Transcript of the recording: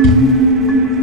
Música